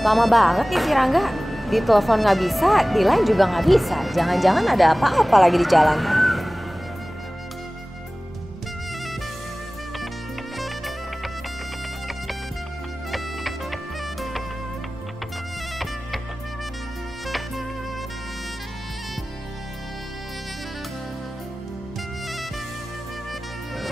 Lama banget nih si Rangga. Di telepon nggak bisa, di line juga nggak bisa. Jangan-jangan ada apa-apa lagi di jalan.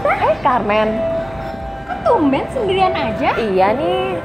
Cinta, Eh Carmen, kok tumben sendirian aja? iya nih.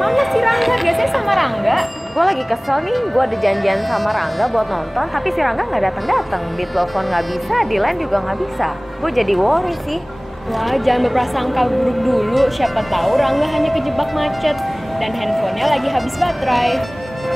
Mana si Rangga? Biasanya sama Rangga. Gue lagi kesel nih, gue ada janjian sama Rangga buat nonton, tapi si Rangga nggak datang-datang. Di telepon nggak bisa, di line juga nggak bisa. Gue jadi worry sih. Wah, jangan berprasangka buruk dulu. Siapa tahu Rangga hanya kejebak macet dan handphonenya lagi habis baterai.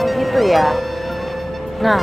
Oh gitu ya. Nah,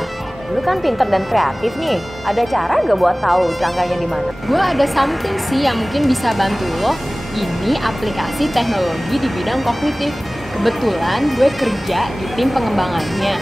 lu kan pinter dan kreatif nih. Ada cara nggak buat tahu Rangganya di mana? Gue ada something sih yang mungkin bisa bantu lo. Ini aplikasi teknologi di bidang kognitif. Kebetulan gue kerja di tim pengembangannya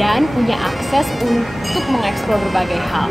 dan punya akses untuk mengeksplor berbagai hal.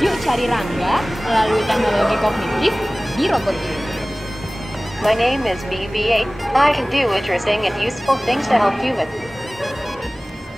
Yuk cari Rangga melalui teknologi kognitif di robot ini. My name is BB-8. I can do interesting and useful things to help you with.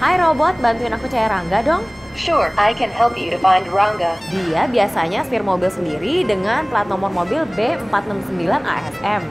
Hai robot, bantuin aku cari Rangga dong. Sure, I can help you to find Ranga. Dia biasanya setir mobil sendiri dengan plat nomor mobil B469 ASM.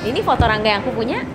Ini foto Rangga yang aku punya.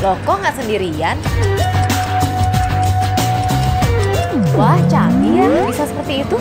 Loh kok nggak sendirian? Wah canggih ya, bisa seperti itu?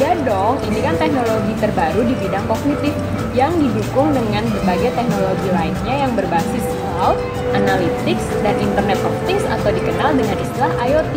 Iya dong, ini kan teknologi terbaru di bidang kognitif yang didukung dengan berbagai teknologi lainnya yang berbasis cloud, analytics, dan Internet of Things atau dikenal dengan istilah IoT.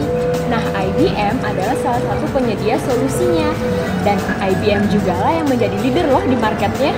Nah, IBM adalah salah satu penyedia solusinya. Dan IBM juga lah yang menjadi leader loh di marketnya.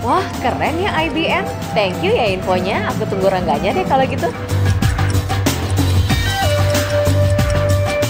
Wah keren ya IBM. Thank you ya infonya. Aku tunggu Rangganya deh kalau gitu.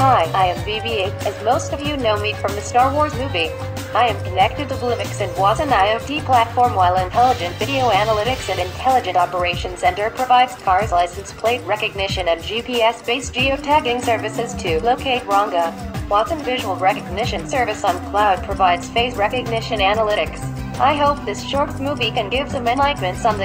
Hi, I am BB-8, as most of you know me from the Star Wars movie. I am connected to Bluemix and was an IoT platform while Intelligent Video Analytics and Intelligent Operations Center provides cars license plate recognition and GPS-based geotagging services to locate Ranga. Watson Visual Recognition Service on Cloud provides face recognition analytics. I hope this short movie can give some enlightenment on the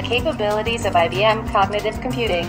capabilities of IBM cognitive computing,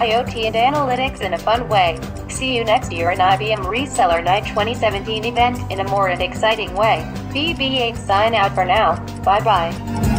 IoT and analytics in a fun way. See you next year in IBM Reseller Night 2017 event in a more exciting way. BB8 sign out for now. Bye bye.